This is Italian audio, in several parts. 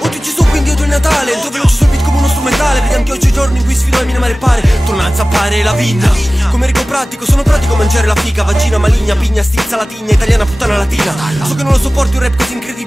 Oggi ci sono quindi odio il Natale. Il tuo veloce sul beat come uno strumentale. Vedi anche oggi giorni in cui sfido a minimare il pare. Torna a zappare la vita. Come rico pratico sono pratico a mangiare la fica Vagina maligna, pigna, stizza latina Italiana puttana latina. So che non lo sopporti un rap così incredibile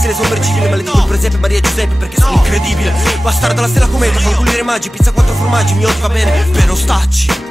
missile sommergibile Maledico il presepe, Maria Giuseppe perché sono incredibile Bastarda la stella cometa, fanculire magi Pizza quattro formaggi, mi odio va bene, però stacci.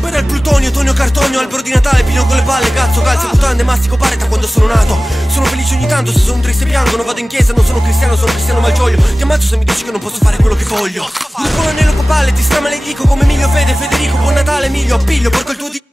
Poi dal plutonio, tonio cartonio, albero di Natale, pino con le palle, cazzo, calze, mutande, mastico pareta quando sono nato. Sono felice ogni tanto, se sono triste piango, non vado in chiesa, non sono cristiano, sono cristiano malgioglio. Ti ammazzo se mi dici che non posso fare quello che voglio. Gruppo l'anello papale, ti strama le dico come Emilio Fede, Federico, buon Natale, Emilio, appiglio, porco il tuo di...